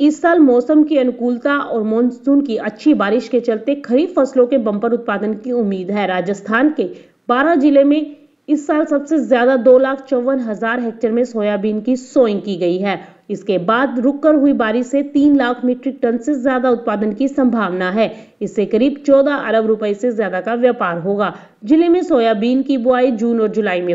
इस साल मौसम की अनुकूलता और मानसून की अच्छी बारिश के चलते खरीफ फ़सलों के बंपर उत्पादन की उम्मीद है। राजस्थान के 12 ज़िले में इस साल सबसे ज़्यादा दो लाख चौवन हज़ार हेक्टेयर में सोयाबीन की सोइंग की गई है। इसके बाद रुककर हुई बारिश से तीन लाख मीट्रिक टन से ज़्यादा उत्पादन की संभावना है। इससे करीब चौदह अरब रुपए से ज़्यादा का व्यापार होगा। ज़िले में सोयाबीन की बुआई जून और जुलाई में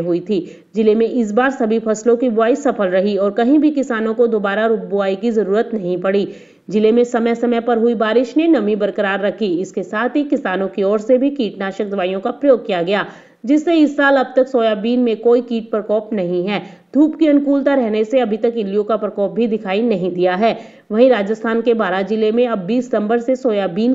हुई थी। ज़िले में इस बार सभी फ़सलों की बुआई सफल रही और कहीं भी किसानों को दोबारा बुआई की ज़रूरत नहीं पड़ी। ज़िले में समय समय पर हुई बारिश ने नमी बरकरार रखी। इसके साथ ही किसानों की ओर से भी कीटनाशक दवाइयों का प्रयोग किया गया। जिससे इस साल अब तक सोयाबीन में कोई कीट प्रकोप नहीं है। धूप की अनुकूलता रहने से अभी तक इल्लियों का प्रकोप भी दिखाई नहीं दिया है। वहीं राजस्थान के बारह ज़िले में अब 20 सितंबर से सोयाबीन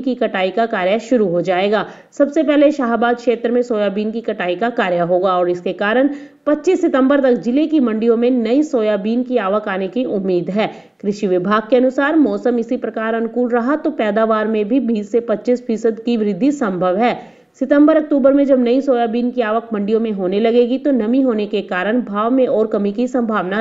की कटाई का कार्य शुरू हो जाएगा। सबसे पहले शाहबाद क्षेत्र में सोयाबीन की कटाई का कार्य होगा और इसके कारण 25 सितंबर तक ज़िले की मंडियों में नई सोयाबीन की आवक आने की उम्मीद है। कृषि विभाग के अनुसार मौसम इसी प्रकार अनुकूल रहा तो पैदावार में भी बीस से पच्चीस फ़ीसद की वृद्धि संभव है। सितंबर, अक्टूबर में जब नई सोयाबीन की आवक मंडियों में होने लगेगी तो नमी होने के कारण भाव में और कमी की संभावना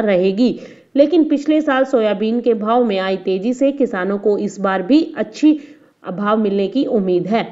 रहेगी। लेकिन पिछले साल सोयाबीन के भाव में आई तेज़ी से किसानों को इस बार भी अच्छी भाव मिलने की उम्मीद है।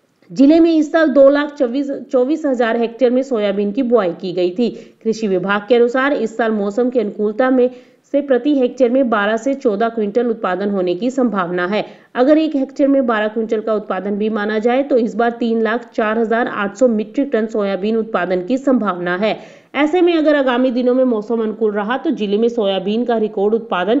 ज़िले में इस साल दो लाख चौबीस चौबीस हज़ार हेक्टेयर में सोयाबीन की बुआई की गई थी। कृषि विभाग के अनुसार इस साल मौसम की अनुकूलता में से प्रति हेक्टेयर में 12 से 14 क्विंटल उत्पादन होने की संभावना है। अगर एक हेक्टेयर में 12 क्विंटल का उत्पादन भी माना जाए तो इस बार तीन लाख चार हज़ार आठ सौ मीट्रिक टन सोयाबीन उत्पादन की संभावना है। ऐसे में अगर आगामी दिनों में मौसम अनुकूल रहा तो ज़िले में सोयाबीन का रिकॉर्ड उत्पादन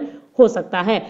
हो सकता है।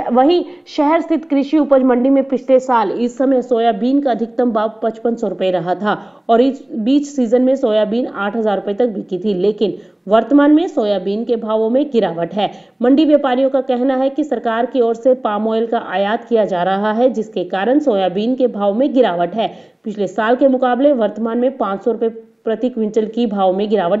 वहीं शहर स्थित कृषि उपज मंडी में पिछले साल इस समय सोयाबीन का अधिकतम भाव पचपन सौ रुपए रहा था और इस बीच सीज़न में सोयाबीन आठ हज़ार रुपए तक बिकी थी, लेकिन वर्तमान में सोयाबीन के भावों में गिरावट है। मंडी व्यापारियों का कहना है कि सरकार की ओर से पाम ऑयल का आयात किया जा रहा है, जिसके कारण सोयाबीन के भाव में गिरावट है। पिछले साल के मुकाबले वर्तमान में पाँच सौ रुपए प्रति क्विंटल की भाव में गिरावट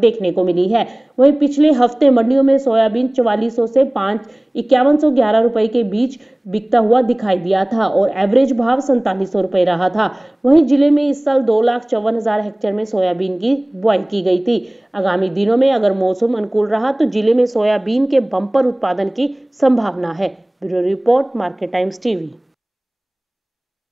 देखने को मिली है। वहीं पिछले हफ़्ते मंडियों में सोयाबीन चौवालीस से पाँच इक्यावन सौ ग्यारह रुपए के बीच बिकता हुआ दिखाई दिया था और एवरेज भाव सैंतालीस सौ रुपए रहा था। वहीं ज़िले में इस साल दो लाख चौवन हज़ार हेक्टेयर में सोयाबीन की बुआई की गई थी। आगामी दिनों में अगर मौसम अनुकूल रहा तो ज़िले में सोयाबीन के बंपर उत्पादन की संभावना है। Bureau report, Market Times TV.